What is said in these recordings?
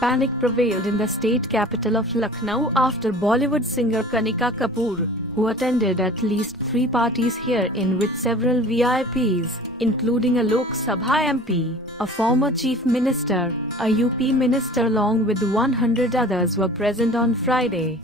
panic prevailed in the state capital of Lucknow after Bollywood singer Kanika Kapoor, who attended at least three parties here in with several VIPs, including a Lok Sabha MP, a former chief minister, a UP minister along with 100 others were present on Friday.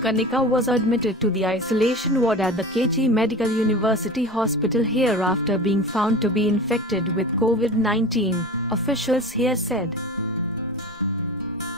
Kanika was admitted to the isolation ward at the KG Medical University Hospital here after being found to be infected with COVID-19, officials here said.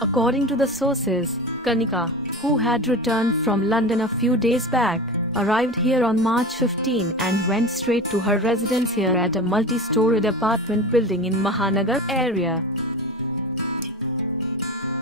According to the sources, Kanika, who had returned from London a few days back, arrived here on March 15 and went straight to her residence here at a multi-storied apartment building in Mahanagar area.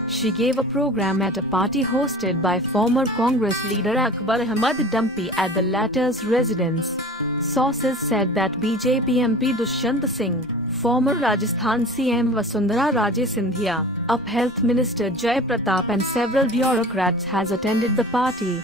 She gave a program at a party hosted by former Congress leader Akbar Ahmad Dumpy at the latter's residence. Sources said that BJP MP Dushyant Singh, former Rajasthan CM Vasundhara Raje Scindia, UP Health Minister Jay Pratap and several bureaucrats has attended the party.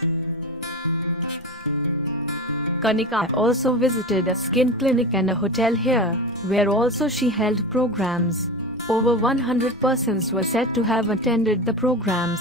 Kanika also visited a skin clinic and a hotel here, where also she held programs. Over 100 persons were said to have attended the programs.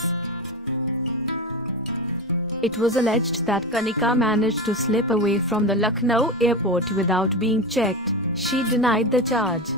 It was alleged that Kanika managed to slip away from the Lucknow airport without being checked. She denied the charge.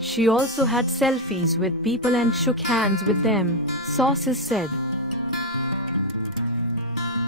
She also had selfies with people and shook hands with them, sources said.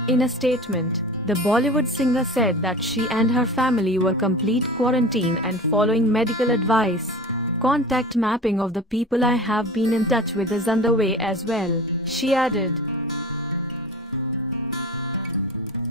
In a statement, the Bollywood singer said that she and her family were complete quarantine and following medical advice. Contact mapping of the people I have been in touch with is underway as well, she added.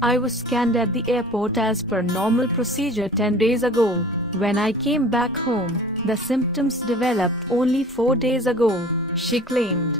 I was scanned at the airport as per normal procedure 10 days ago. When I came back home, the symptoms developed only 4 days ago, she claimed.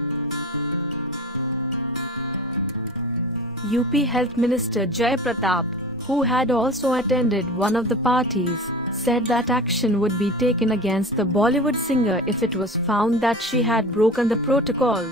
UP Health Minister Jay Pratap, who had also attended one of the parties, said that action would be taken against the Bollywood singer if it was found that she had broken the protocol.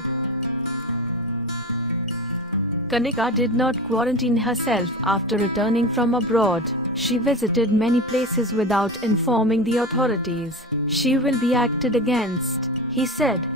Kanika did not quarantine herself after returning from abroad. She visited many places without informing the authorities. She will be acted against, he said.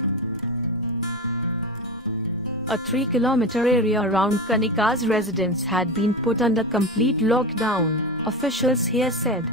A 3-kilometer area around Kanika's residence had been put under complete lockdown, officials here said.